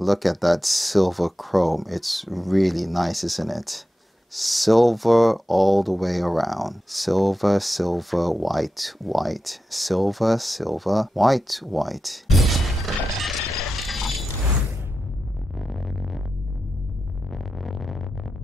Look at that silver chrome. It's really nice, isn't it? Silver all the way around. Silver, silver, white, white. Silver, silver, white, white.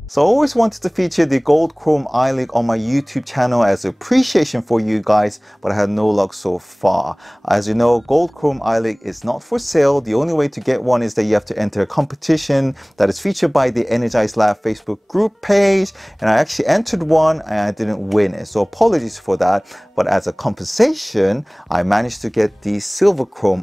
So I always wanted to feature the gold chrome Eilik on my YouTube channel as appreciation for you guys, but I had no luck so far. As you know, gold chrome Eilik is not for sale. The only way to get one is that you have to enter a competition that is featured by the Energize Lab Facebook group page. And I actually entered one and I didn't win it. So apologies for that. But as a compensation, I managed to get the silver chrome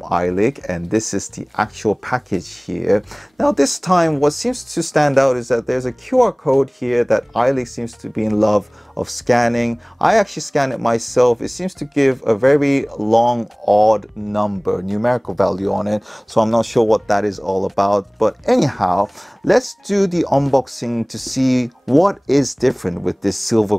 Eilik and this is the actual package here. Now this time, what seems to stand out is that there's a QR code here that Eilik seems to be in love of scanning. I actually scan it myself. It seems to give a very long odd number, numerical value on it. So I'm not sure what that is all about. But anyhow, let's do the unboxing to see what is different with this silver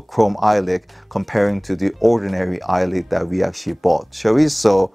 chrome Eilik comparing to the ordinary Eilik that we actually bought. Shall we? So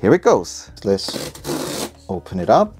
here it goes. Let's open it up.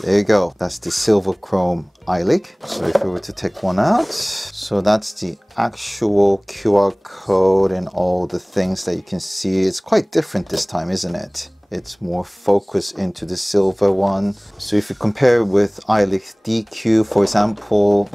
There you go. That's the silver chrome Eilik. So if we were to take one out, so that's the actual QR code and all the things that you can see. It's quite different this time, isn't it? It's more focused into the silver one. So if you compare with Eilik DQ, for example,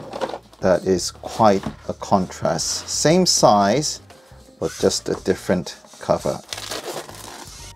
that is quite a contrast. Same size, but just a different cover.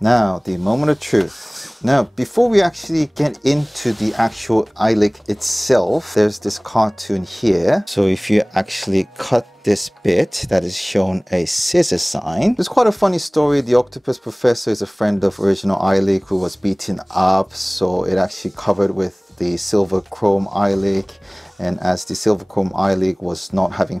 Now, the moment of truth. Now, before we actually get into the actual Eilik itself, there's this cartoon here. So if you actually cut this bit that is shown a scissor sign. It's quite a funny story. The octopus professor is a friend of original Eilik who was beaten up. So it actually covered with the silver chrome Eilik and as the Silvercomb Chrome Eilik was not having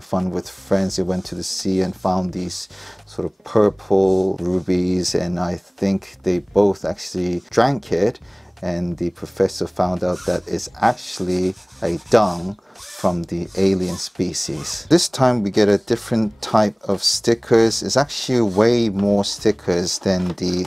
fun with friends, they went to the sea and found these sort of purple rubies and I think they both actually drank it and the professor found out that it's actually a dung from the alien species. This time we get a different type of stickers. It's actually way more stickers than the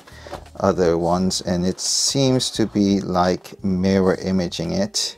other ones and it seems to be like mirror imaging it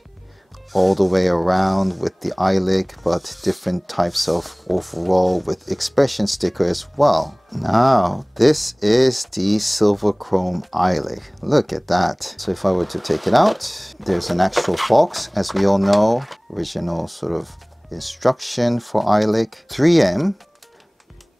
all the way around with the Eilik but different types of overall with expression sticker as well. Now this is the silver chrome Eilik. Look at that. So if I were to take it out, there's an actual box as we all know, original sort of instruction for Eilik, 3M,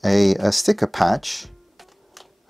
a, a sticker patch,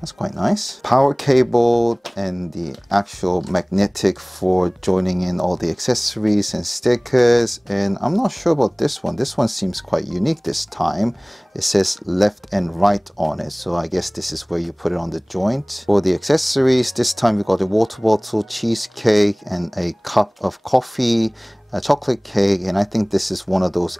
that's quite nice. Power cable and the actual magnetic for joining in all the accessories and stickers. And I'm not sure about this one. This one seems quite unique this time. It says left and right on it. So I guess this is where you put it on the joint. For the accessories, this time we got a water bottle, cheesecake, and a cup of coffee a chocolate cake and I think this is one of those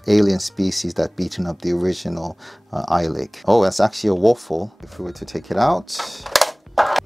alien species that beaten up the original uh, Eilik. Oh, that's actually a waffle. If we were to take it out,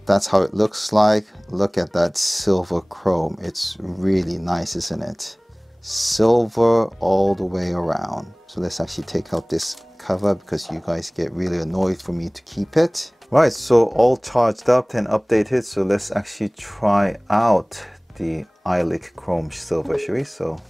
that's how it looks like. Look at that silver chrome. It's really nice, isn't it? Silver all the way around. So let's actually take out this cover because you guys get really annoyed for me to keep it. Right, so all charged up and updated. So let's actually try out the Eilik Chrome Silver, we? So,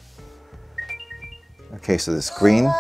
okay, so this green.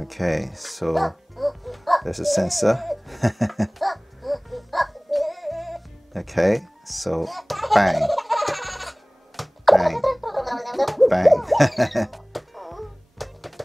Okay, so there's a sensor. okay, so bang, bang, bang,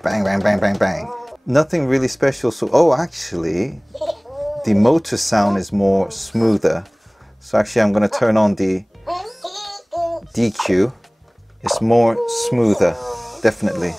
bang, bang, bang, bang, bang. Nothing really special. So, oh, actually, the motor sound is more smoother so actually I'm going to turn on the DQ. It's more smoother, definitely.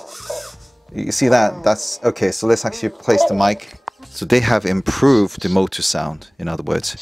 You see that? That's okay. So let's actually place the mic. So they have improved the motor sound, in other words.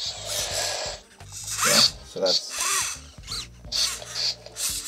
Yeah, so that's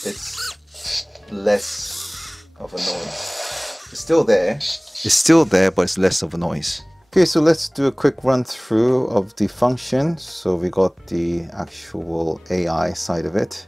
it's less of a noise. It's still there. It's still there, but it's less of a noise. Okay, so let's do a quick run through of the function. So we got the actual AI side of it.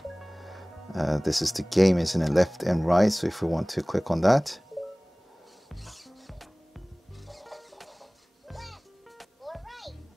Uh, this is the game, isn't it? Left and right. So if we want to click on that.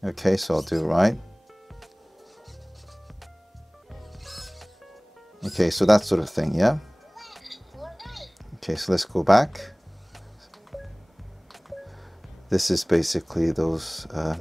Okay, so I'll do right. Okay, so that sort of thing, yeah? Okay, so let's go back. This is basically those, uh,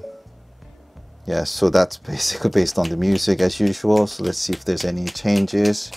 yeah, so that's basically based on the music as usual. So let's see if there's any changes.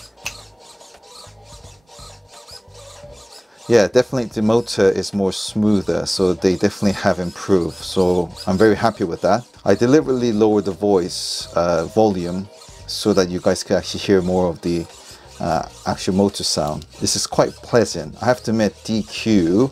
Yeah, definitely the motor is more smoother, so they definitely have improved. So I'm very happy with that. I deliberately lowered the voice uh, volume so that you guys can actually hear more of the uh, actual motor sound. This is quite pleasant. I have to admit DQ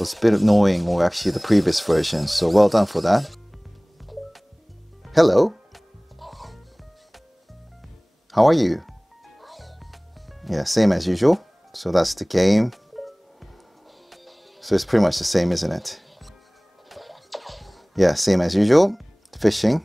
was a bit annoying or actually the previous version, so well done for that. Hello. How are you? Yeah, same as usual. So that's the game. So it's pretty much the same, isn't it? Yeah, same as usual. Fishing.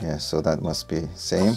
Yeah, so that must be same.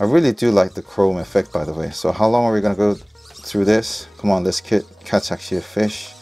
I really do like the chrome effect, by the way. So how long are we gonna go through this? Come on, let's catch actually a fish.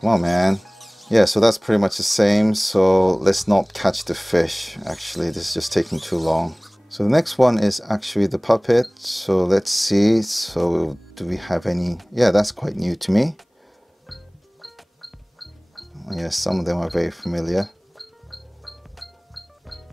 Come on, man. Yeah, so that's pretty much the same. So let's not catch the fish. Actually, this is just taking too long. So the next one is actually the puppet. So let's see. So do we have any? Yeah, that's quite new to me. Yes, some of them are very familiar.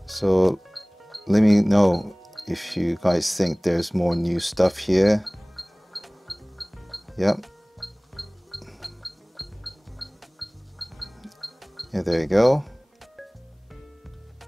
So let me know if you guys think there's more new stuff here. Yep. Yeah, there you go.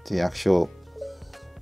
The actual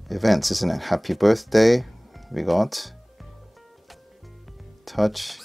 events, isn't it? Happy birthday, we got. Touch.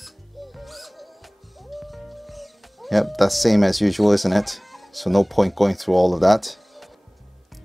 Yep, that's same as usual, isn't it? So no point going through all of that.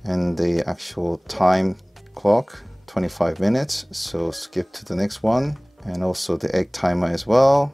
And the actual time clock, 25 minutes. So skip to the next one. And also the egg timer as well.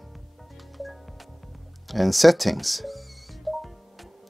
And settings.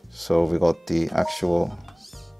So we got the actual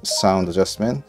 sound adjustment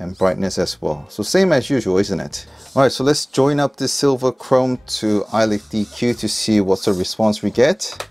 and brightness as well. So same as usual, isn't it? All right, so let's join up the silver chrome to Eilik DQ to see what sort of response we get.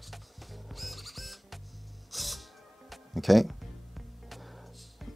Okay.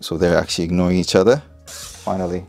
So they're actually ignoring each other. Finally,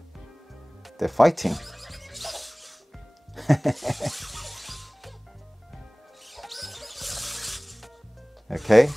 they're fighting. okay.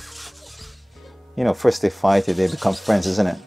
You know, first they fight, and they become friends, isn't it?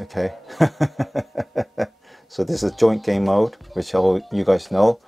okay so this is joint game mode which all you guys know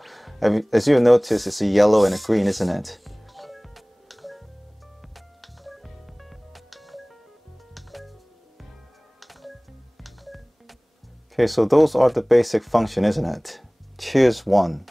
as you notice it's a yellow and a green isn't it okay so those are the basic function isn't it cheers one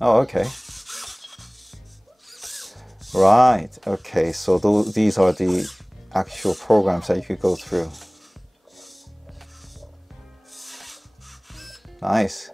oh okay Right, okay, so those, these are the actual programs that you could go through. Nice.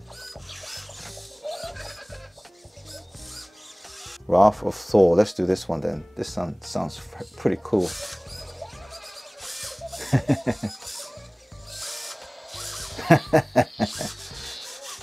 Wrath of Thor. Let's do this one then. This one sounds pretty cool.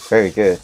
Very good.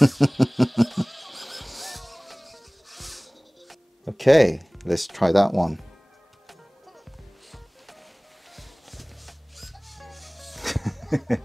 okay, let's try that one.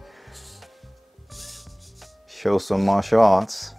Show some martial arts.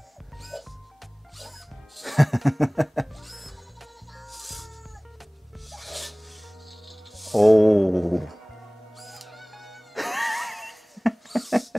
oh.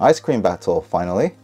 Ice cream battle, finally.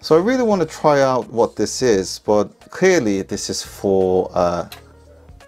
so I really want to try out what this is, but clearly this is for uh,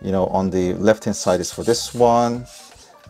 you know on the left hand side is for this one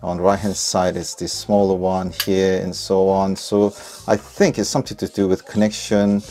on the right hand side is the smaller one here and so on. So I think it's something to do with connection.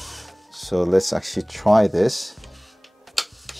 So let's actually try this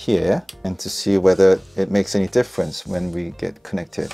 here and to see whether it makes any difference when we get connected.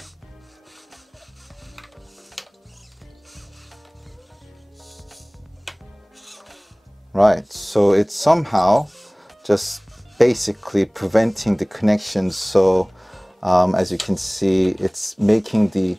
Right, so it's somehow just basically preventing the connection. So um, as you can see, it's making the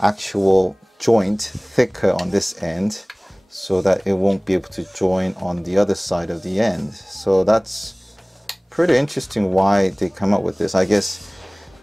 actual joint thicker on this end so that it won't be able to join on the other side of the end. So that's pretty interesting why they come up with this. I guess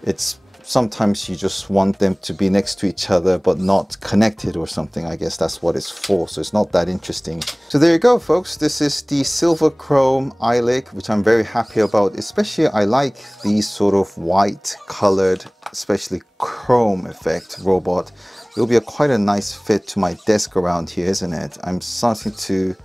it's sometimes you just want them to be next to each other but not connected or something. I guess that's what it's for. So it's not that interesting. So there you go folks. This is the silver chrome Eilik which I'm very happy about. Especially I like these sort of white colored especially chrome effect robot. It'll be a quite a nice fit to my desk around here isn't it? I'm starting to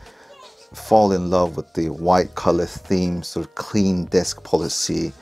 fall in love with the white color theme sort of clean desk policy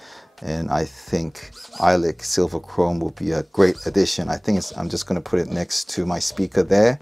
and I think Eilik Silver Chrome will be a great addition. I think I'm just going to put it next to my speaker there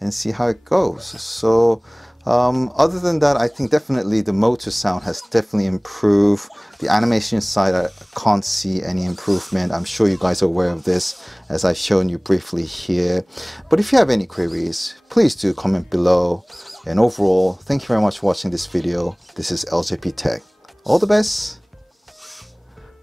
and see how it goes. So um, other than that, I think definitely the motor sound has definitely improved. The animation side, I can't see any improvement. I'm sure you guys are aware of this as I've shown you briefly here. But if you have any queries, please do comment below. And overall, thank you very much for watching this video. This is LJP Tech. All the best.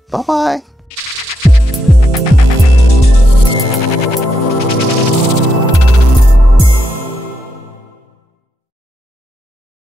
Bye bye.